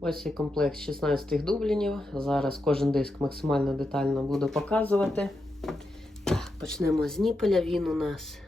Ось і комплект 16 дублінів. Зараз кожен диск максимально детально буду показувати. Так, почнемо з ніпеля. Він у нас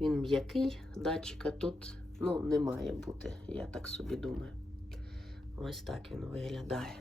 він м'який, датчика тут ну, не має бути, я так собі думаю. Ось так він виглядає.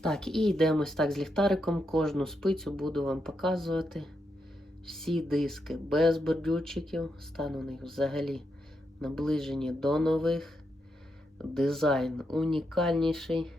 Так, і йдемо ось так з ліхтариком. Кожну спицю буду вам показувати. Всі диски без бордюрчиків. Стан у них взагалі наближені до нових. Дизайн унікальніший.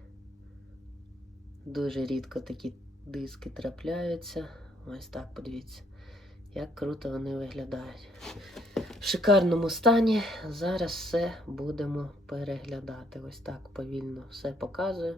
Дуже рідко такі диски трапляються. Ось так подивіться, як круто вони виглядають. В шикарному стані. Зараз все будемо переглядати. Ось так повільно все показую.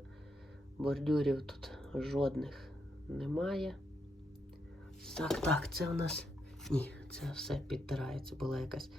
Бордюрів тут жодних немає. Так, так, це у нас. Ні, це все підтирається. Була якась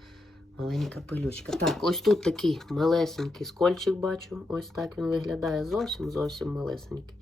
маленька пилючка. Так, ось тут такий малесенький скольчик бачу. Ось так він виглядає зовсім зовсім малесенький.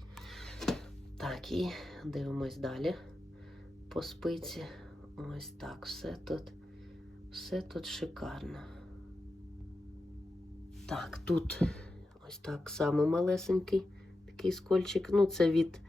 Так, і дивимось далі по спиці. Ось так, все тут. Все тут шикарно. Так, тут ось так само малесенький такий скольчик. Ну, це від,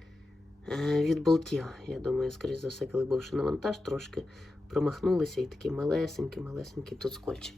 е, від болтів. Я думаю, скоріш за все, коли був ще на вантаж, трошки промахнулися і такий малесенький, малесенький тут скольчик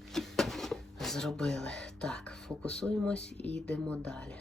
зробили. Так, фокусуємось і йдемо далі.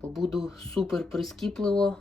Побуду супер прискіпливо,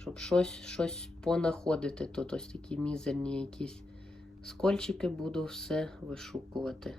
щоб щось, щось понаходити. Тут ось такі мізерні якісь скольчики буду все вишукувати.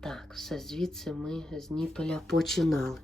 Так, все звідси ми з ніпеля починали.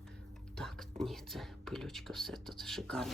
Так, ні, це пилючка, все тут шикарно.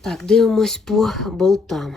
Так, дивимось по болтам.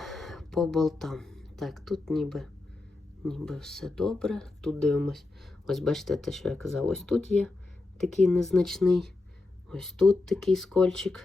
По болтам. Так, тут ніби, ніби все добре. Тут дивимось. Ось бачите, те, що я казав, ось тут є такий незначний. Ось тут такий скольчик.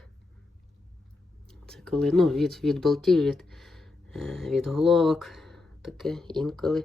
Це коли, ну, від, від болтів, від, е, від головок. Таке інколи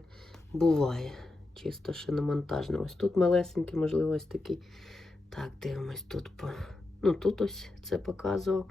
буває. Чисто шиномонтажне. Ось тут малесенький, можливо, ось такий. Так, дивимось тут по. Ну, тут ось це показував.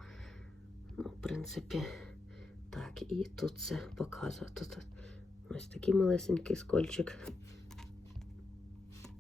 Ну, в принципі, так, і тут це показував. Тут ось такий малесенький скольчик.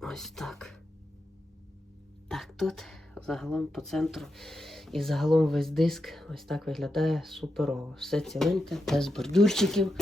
Ось так. Так, тут загалом по центру і загалом весь диск ось так виглядає суперово. Все ціленьке, без бордюрчиків.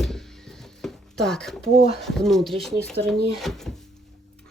Так, по внутрішній стороні.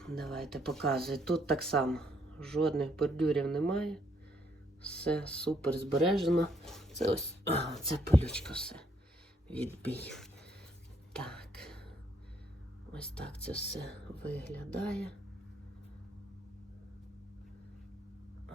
Давайте показую. Тут так само. Жодних бордюрів немає. Все супер збережено. Це ось. А, це пилючка все. Відбій. Так. Ось так це все виглядає.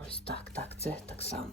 Ось так, так, це так само.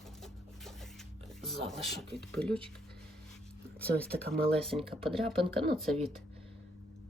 Залишок від пилючки. Це ось така малесенька подряпинка. Ну, це від,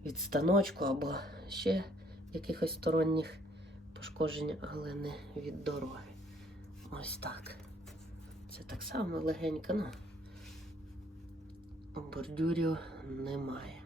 від станочку або ще якихось сторонніх пошкоджень, але не від дороги. Ось так. Це так само легенько, ну бордюрів немає.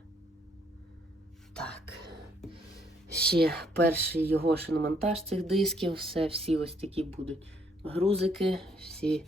Так. Ще перший його шиномонтаж цих дисків. Все, всі ось такі будуть грузики, всі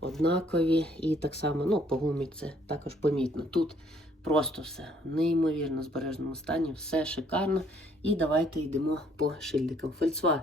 однакові. І так само, ну, по гумі це також помітно. Тут просто все в неймовірно збережному стані, все шикарно. І давайте йдемо по шильдикам. Volkswagen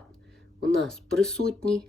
у нас присутній.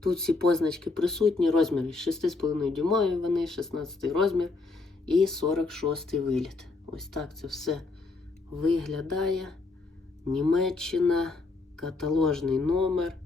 Тут всі позначки присутні, розміри 6,5 дюймові вони, 16 розмір і 46-й виліт. Ось так це все виглядає. Німеччина, каталожний номер.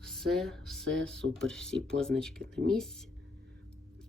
Все, все супер. Всі позначки на місці.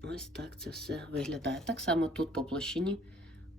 Ось так це все виглядає. Так само тут по площині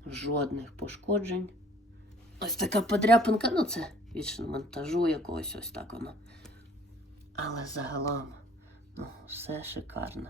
жодних пошкоджень. Ось така подряпинка, ну це від монтажу якогось ось так воно. Але загалом, ну, все шикарно.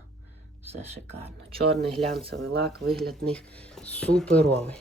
Все шикарно. Чорний глянцевий лак, вигляд них суперовий.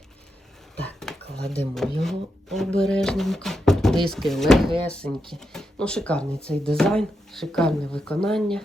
Так, кладемо його обережненько. Диски легесенькі. Ну, шикарний цей дизайн, шикарне виконання.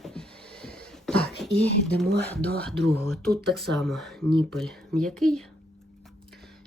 Так, і йдемо до другого. Тут так само ніпель м'який.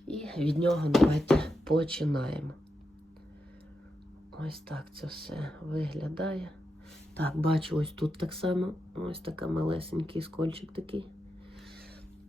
І від нього давайте починаємо. Ось так це все виглядає. Так, бачу, ось тут так само. Ось така малесенький скольчик такий.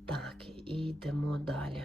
Так, і йдемо далі.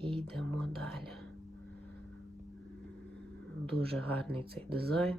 І йдемо далі. Дуже гарний цей дизайн.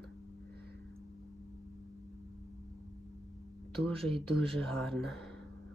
дуже і дуже гарно.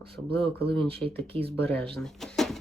Особливо, коли він ще й такий збережений.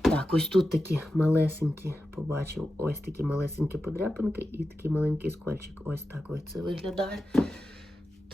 Так, ось тут такі малесенькі, побачив, ось такі малесенькі подряпинки і такий маленький скольчик. Ось так ось це виглядає.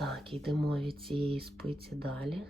Так, йдемо від цієї спиці далі.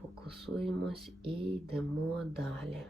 Фокусуємось і йдемо далі.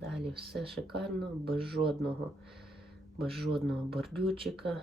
Далі все шикарно, без жодного, без жодного бордючика.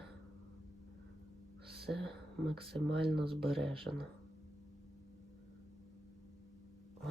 Все максимально збережено.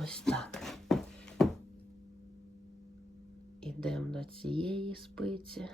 Ось так. Ідемо до цієї спиці.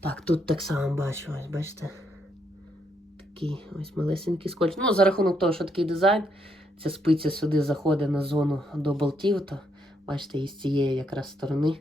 Так, тут так само бачу, бачите. Такий ось малесенький скотч. Ну, за рахунок того, що такий дизайн, ця спиця сюди заходить на зону до болтів, то бачите, із цієї якраз сторони,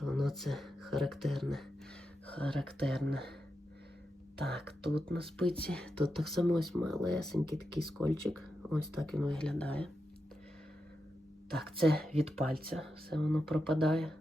то воно це характерне. Характерне. Так, тут на спиці, тут так само ось малесенький такий скольчик. Ось так він виглядає. Так, це від пальця, все воно пропадає.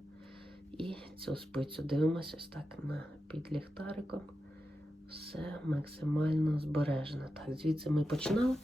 І цю спицю дивимося ось так на під ліхтариком. Все максимально збережено. Так, звідси ми починали.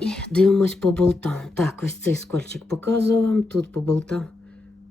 І дивимось по болтам. Так, ось цей скольчик показував вам. Тут по болтам.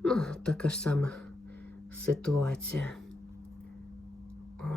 Ну, така ж сама ситуація.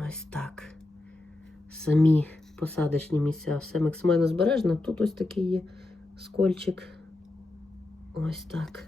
Ось так. Самі посадочні місця все максимально збережено. Тут ось такий є скольчик. Ось так.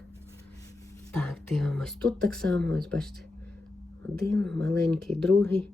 Так, дивимось. Тут так само, ось бачите. Один, маленький, другий.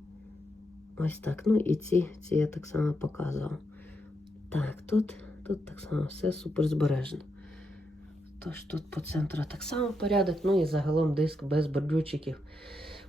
Ось так. Ну і ці, ці я так само показував. Так, тут, тут так само все супер збережено. Тож тут по центру так само порядок, ну і загалом диск без бордючиків.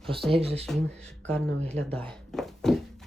Просто як же ж він шикарно виглядає.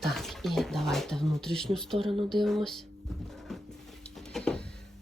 Так, і давайте внутрішню сторону дивимось.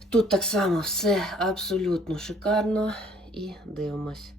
Тут так само все абсолютно шикарно. І дивимось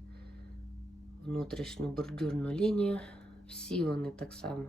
внутрішню бордюрну лінію. Всі вони так само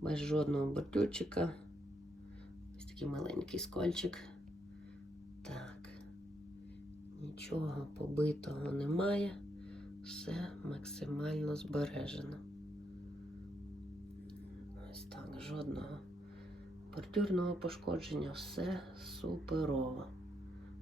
без жодного бордюрчика. Ось такий маленький скольчик. Так. Нічого побитого немає. Все максимально збережено. Ось так, жодного бордюрного пошкодження, все суперово.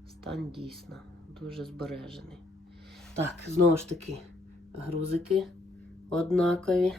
Стан дійсно дуже збережений. Так, знову ж таки, грузики однакові.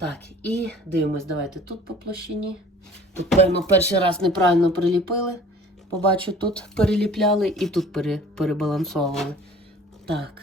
Так, і дивимось, давайте тут по площині. Тут, певно, перший раз неправильно приліпили. Побачу, тут переліпляли і тут пере, перебалансовували. Так,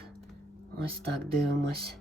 ось так дивимось.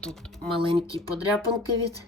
Тут маленькі подряпинки від.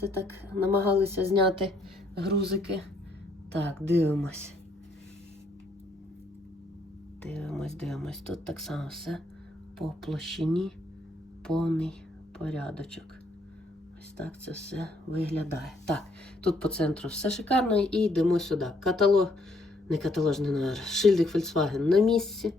Це так намагалися зняти грузики. Так, дивимось. Дивимось, дивимось. Тут так само все по площині повний порядочок. Ось так це все виглядає. Так, тут по центру все шикарно і йдемо сюди. Каталог, не каталожний номер, шильдик Volkswagen на місці.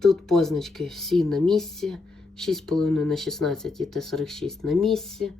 Тут позначки всі на місці. 6,5 на 16 і Т46 на місці.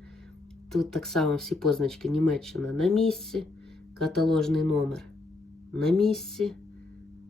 Тут так само всі позначки Німеччина на місці. Каталожний номер на місці.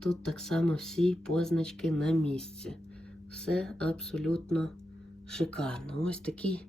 Тут так само всі позначки на місці. Все абсолютно шикарно. Ось такий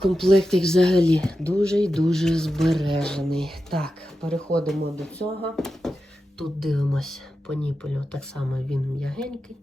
комплектик взагалі дуже і дуже збережений. Так, переходимо до цього. Тут дивимось по ніпелю, так само він м'ягенький.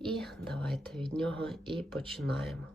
І давайте від нього і починаємо.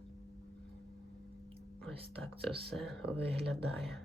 Ось так це все виглядає.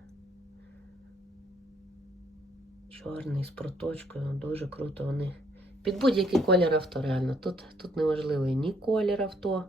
Чорний з проточкою, дуже круто вони. Під будь-який колір авто, реально. Тут, тут не важливий ні колір авто.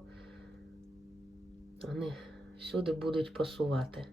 Вони всюди будуть пасувати.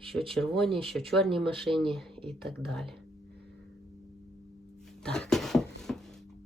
Що червоні, що чорній машині і так далі. Так,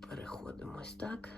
переходимо ось так.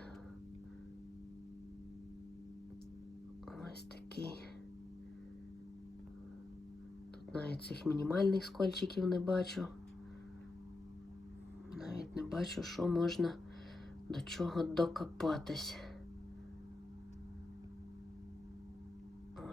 Ось такий. Тут навіть цих мінімальних скольчиків не бачу. Навіть не бачу, що можна до чого докопатись.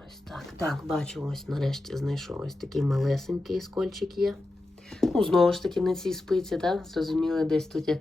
Ось так. Так, бачу, ось нарешті знайшов ось такий малесенький скольчик є. Ну, знову ж таки, на цій спиці, так? Зрозуміли, десь тут як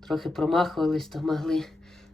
трохи промахувались, то могли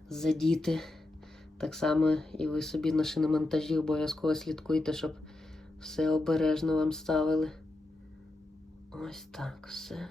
задіти. Так само і ви собі на шиномонтажі обов'язково слідкуйте, щоб все обережно вам ставили. Ось так все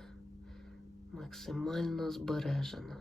максимально збережено.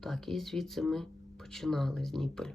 Так, і звідси ми починали з Дніполя.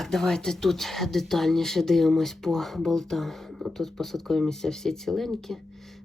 Так, давайте тут детальніше дивимось по болтам. Ну, тут посадкові всі ціленькі.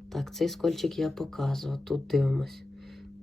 Так, цей скольчик я показував. Тут дивимось.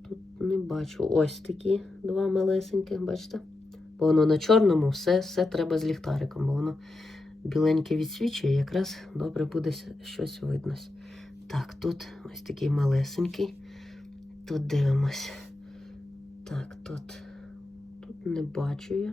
Тут не бачу. Ось такі два малесенькі, бачите? Бо воно на чорному все, все треба з ліхтариком, бо воно біленьке відсвічує, якраз добре буде щось видно. Так, тут ось такий малесенький. Тут дивимось. Так, тут, тут не бачу я.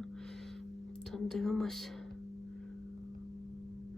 Там дивимось.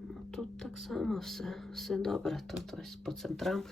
Ну, тут так само все, все добре. Тут ось по центрам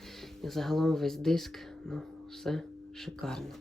і загалом весь диск, ну, все шикарно.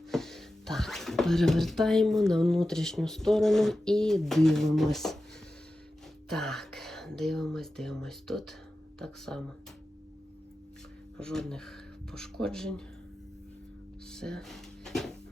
Так, перевертаємо на внутрішню сторону і дивимось. Так, дивимось, дивимось. Тут так само. Жодних пошкоджень. Все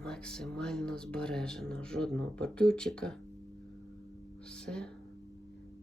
максимально збережено. Жодного бордюрчика. Все,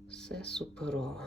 все суперово.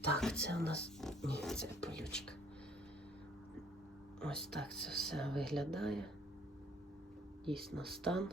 Так, це у нас. Ні, це пилючка. Ось так це все виглядає. Дійсно стан.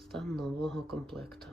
Стан нового комплекту.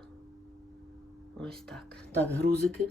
Ось так. Так, грузики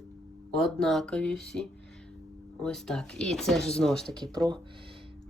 однакові всі. Ось так. І це ж знову ж таки про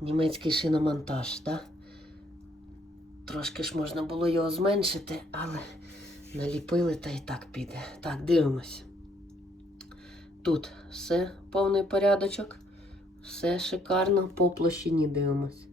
німецький шиномонтаж, так? Трошки ж можна було його зменшити, але наліпили та і так піде. Так, дивимось. Тут все повний порядочок. Все шикарно по площині дивимось.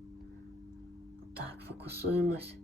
Так, фокусуємось.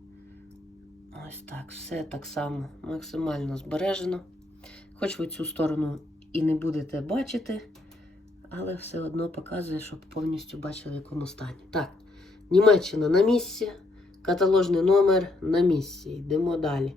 Ось так, все так само максимально збережено. Хоч ви цю сторону і не будете бачити, але все одно показує, щоб повністю бачили, в якому стані. Так, Німеччина на місці, каталожний номер на місці. Йдемо далі.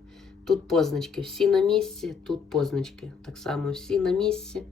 Тут позначки всі на місці, тут позначки так само всі на місці.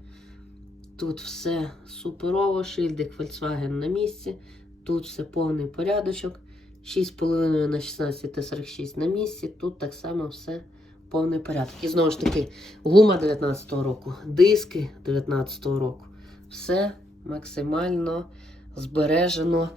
Тут все суперово, шильдик Volkswagen на місці. Тут все повний порядочок. 6,5 на 16 Т46 на місці. Тут так само все повний порядок. І знову ж таки, гума 19-го року, диски 19-го року. Все максимально збережено.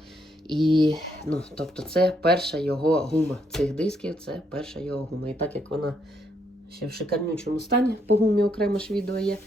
І, ну, тобто, це перша його гума цих дисків, це перша його гума. І так як вона ще в шикарнючому стані, по гумі окремо ж відео є.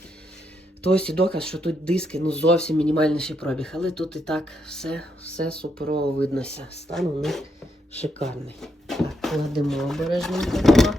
То ось і доказ, що тут диски ну зовсім мінімальніший пробіг. Але тут і так все, все суперово виднося. Стан у них шикарний. Так, кладемо обережненько.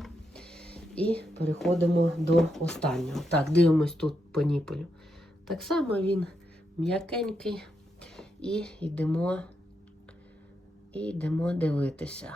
І переходимо до останнього. Так, дивимось тут по ніпелю. Так само він м'якенький. І йдемо, і йдемо дивитися.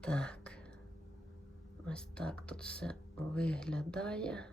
Так. Ось так тут все виглядає.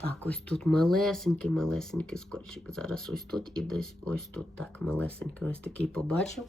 Так, ось тут малесенький, малесенький скольчик. Зараз ось тут і десь ось тут. Так, малесенький, ось такий побачив.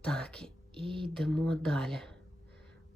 Так, і йдемо далі.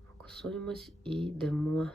Фокусуємось і йдемо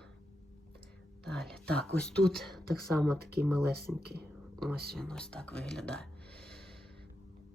далі. Так, ось тут так само такий малесенький. Ось він ось так виглядає.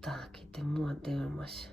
Так, йдемо, дивимось.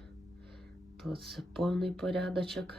Тут все повний порядочок.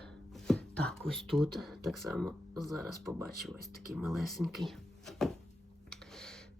Так, ось тут так само зараз побачив ось такий малесенький.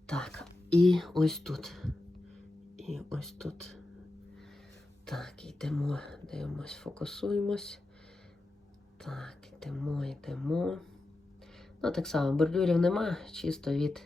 Так, і ось тут. І ось тут. Так, йдемо, дивимось, фокусуємось. Так, йдемо, йдемо. Ну, так само, бордюрів нема, чисто від,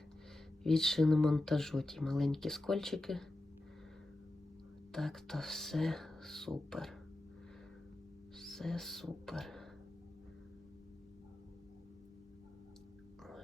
від шиномонтажу. Ті маленькі скольчики. Так, то все супер. Все супер.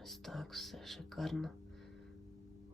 Ось так все шикарно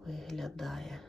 виглядає.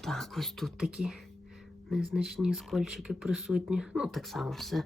Так, ось тут такі незначні скольчики присутні. Ну, так само все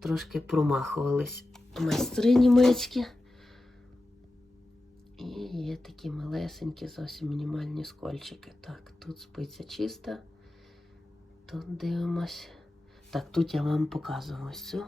трошки промахувались майстри німецькі. І є такі малесенькі, зовсім мінімальні скольчики. Так, тут спиця чиста. Тут дивимось. Так, тут я вам показую ось цю.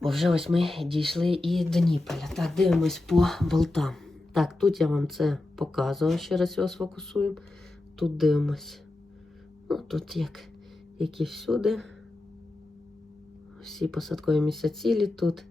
Бо вже ось ми дійшли і до Ніполя. Так, дивимось по болтам. Так, тут я вам це показував, ще раз його сфокусуємо. Тут дивимось. Ну, тут як, як і всюди. Всі посадкові місця цілі. Тут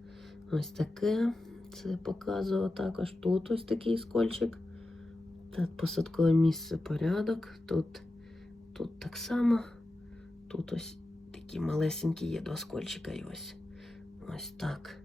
ось таке. Це показував також. Тут ось такий скольчик. Тут посадкове місце порядок. Тут, тут так само. Тут ось такі малесенькі є до оскольчика і ось. Ось так.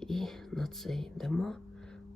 І на цей йдемо.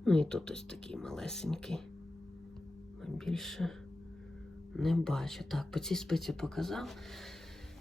Ну і тут ось такий малесенький. Більше не бачу. Так, по цій спиці показав.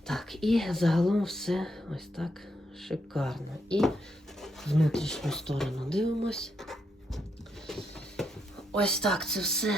Так, і загалом все ось так шикарно. І внутрішню сторону дивимось. Ось так це все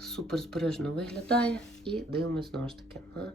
супер збережно виглядає. І дивимось знову ж таки на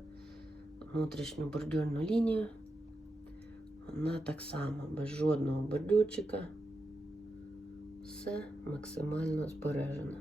внутрішню бордюрну лінію. Вона так само без жодного бордюрчика. Все максимально збережено.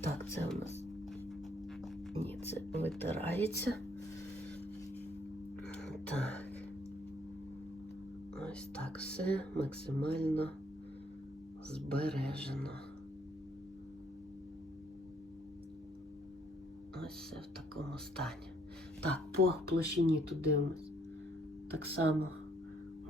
Так, це у нас. Ні, це витирається. Так. Ось так все максимально збережено. Ось все в такому стані. Так, по площині тут дивимось. Так само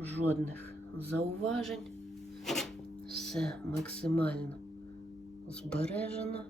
жодних зауважень. Все максимально збережено.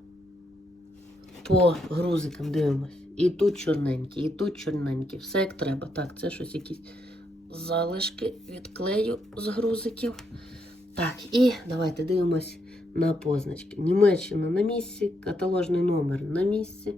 По грузикам дивимось. І тут чорненькі, і тут чорненькі. Все як треба. Так, це щось якісь залишки від клею з грузиків. Так, і давайте дивимось на позначки. Німеччина на місці, каталожний номер на місці.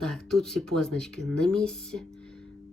Так, тут всі позначки на місці.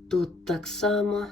Тут так само.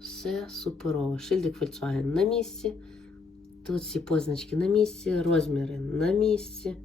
Все суперово. Шильдик Volkswagen на місці. Тут всі позначки на місці, розміри на місці.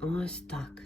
Ось так.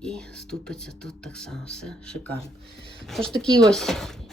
І ступиться тут так само. Все шикарно. Тож такий ось,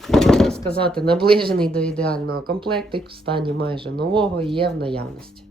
можна сказати, наближений до ідеального комплектик в стані майже нового є в наявності.